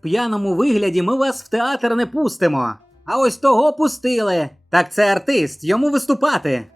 п'яному вигляді ми вас в театр не пустимо. А ось того пустили. Так це артист, йому виступати.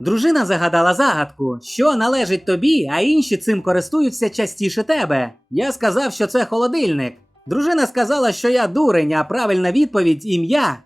Дружина загадала загадку, що належить тобі, а інші цим користуються частіше тебе. Я сказав, що це холодильник. Дружина сказала, що я дурень, а правильна відповідь ім'я.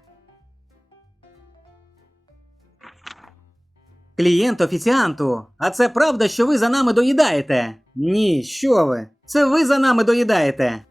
Клієнт офіціанту. А це правда, що ви за нами доїдаєте? Ні, що ви? Це ви за нами доїдаєте.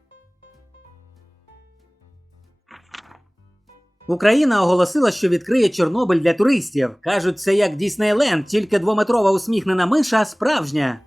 Україна оголосила, що відкриє Чорнобиль для туристів. Кажуть, це як Діснейленд, тільки двометрова усміхнена миша справжня.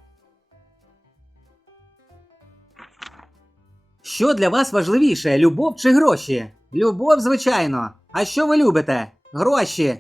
Що для вас важливіше, любов чи гроші? Любов, звичайно. А що ви любите? Гроші.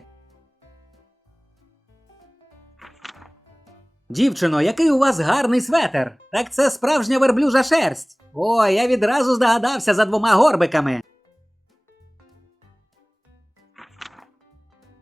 Дівчино, який у вас гарний светер. Так це справжня верблюжа шерсть. О, я відразу здогадався за двома горбиками.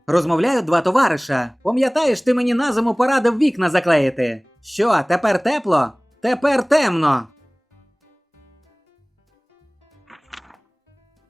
Розмовляють два товариша. Пам'ятаєш, ти мені на зиму порадив вікна заклеїти. Що, тепер тепло? Тепер темно.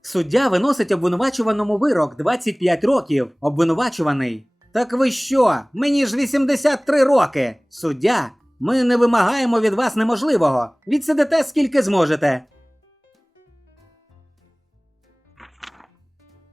Суддя виносить обвинувачуваному вирок 25 років. Обвинувачуваний. Так ви що? Мені ж 83 роки. Суддя, ми не вимагаємо від вас неможливого. Відсидите скільки зможете.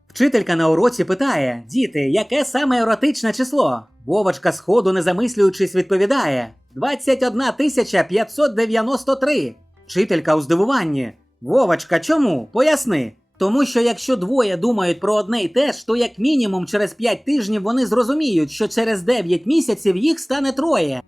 Вчителька на уроці питає: Діти, яке саме еротичне число? Вовочка сходу, не замислюючись, відповідає: 21 тисяча 593. Вчителька у здивуванні. Вовочка, чому? Поясни. Тому що якщо двоє думають про одне й те ж, то як мінімум через 5 тижнів вони зрозуміють, що через 9 місяців їх стане троє.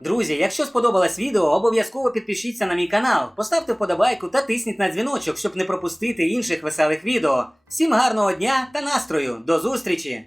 Друзі, якщо сподобалось відео, обов'язково підпишіться на мій канал, поставте вподобайку та тисніть на дзвіночок, щоб не пропустити інших веселих відео. Всім гарного дня та настрою! До зустрічі!